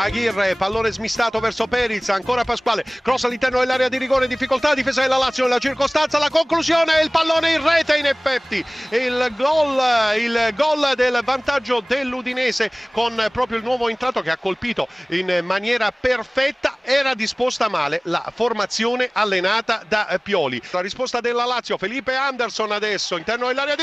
Aguirre, pallone smistato verso Periz, ancora Pasquale, cross all'interno dell'area di rigore, difficoltà, difesa della Lazio nella circostanza, la conclusione, il pallone in rete in effetti, il gol, il gol del vantaggio dell'Udinese con proprio il nuovo entrato che ha colpito in maniera perfetta, era disposta male la formazione allenata da Pioli. La risposta della Lazio, Felipe Anderson adesso, interno dell'area di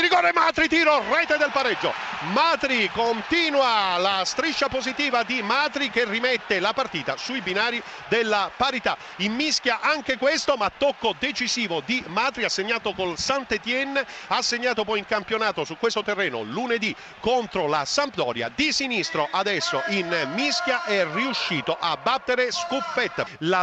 rigore, Matri tiro, rete del pareggio. Matri continua la striscia positiva di Matri che rimette la partita sui binari della parità. In mischia anche questo, ma tocco decisivo di Matri, ha segnato col Saint-Étienne, ha segnato poi in campionato su questo terreno lunedì contro la Sampdoria. Di sinistro adesso in mischia è riuscito a battere Scuffetta. La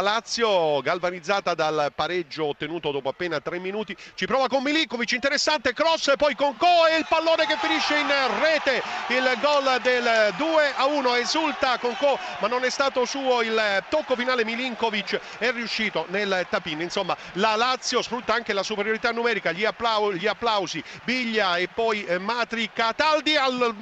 Lazio galvanizzata dal pareggio ottenuto dopo appena tre minuti. Ci prova con Milinkovic, interessante cross poi con Co e il pallone che finisce in rete. Il gol del 2 a 1 esulta con Co ma non è stato suo il tocco finale. Milinkovic è riuscito nel tapin. Insomma la Lazio sfrutta anche la superiorità numerica. Gli, applau gli applausi Biglia e poi Matri Cataldi al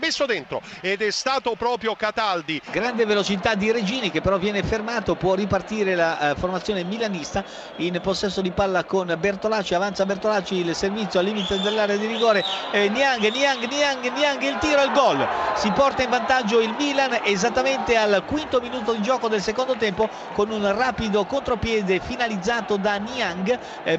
messo dentro. Ed è stato proprio Cataldi. Grande velocità di Regini che però viene fermato può ripartire la uh, formazione milanista in possesso di palla con Bertolacci avanza Bertolacci il servizio al limite dell'area di rigore eh, Niang, Niang, Niang, Niang il tiro al gol. Si porta in vantaggio il Milan esattamente al quinto minuto di gioco del secondo tempo con un rapido contropiede finalizzato da Niang eh,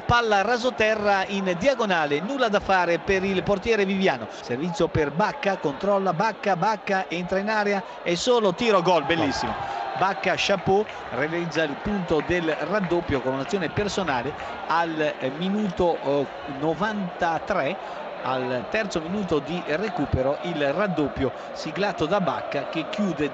palla rasoterra in diagonale nulla da fare per il portiere Viviano. Servizio per Bacca controlla Bacca Bacca entra in area e solo tiro gol bellissimo Bacca Chapeau realizza il punto del raddoppio con un'azione personale al minuto 93 al terzo minuto di recupero il raddoppio siglato da Bacca che chiude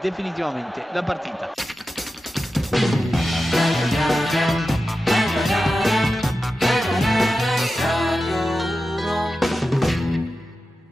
definitivamente la partita.